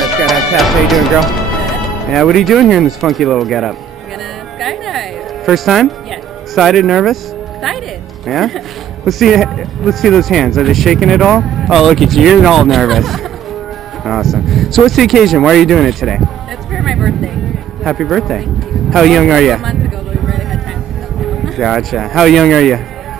How you doing, girl? Yeah, what are you doing here in this funky little getup? I'm gonna skydive. First time? Yeah. Excited, nervous? Excited. Yeah. let's see. Let's see those hands. Are they shaking at all? Oh, look at you. You're all nervous. awesome. So, what's the occasion? Why are you doing it today? That's for my birthday. Happy birthday. You. How young are you? A month ago, but we barely had time to settle down. Gotcha. How young are you?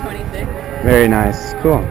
26. Very nice. Cool.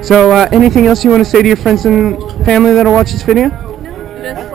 So, uh, anything else you want to say to your friends and family that'll watch this video?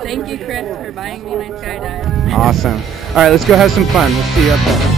Thank you, Chris, for buying me my skydive. Awesome. All right, let's go have some fun. We'll see you up there.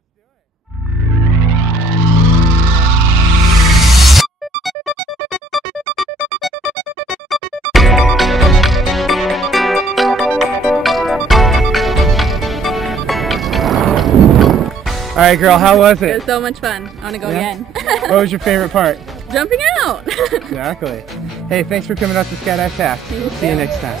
All right, girl. How was It it? was so much fun. I want to go Yeah? again. What was your favorite part? Jumping out. Exactly. Hey, thanks for coming out to Skydive Taft. See you you. next time.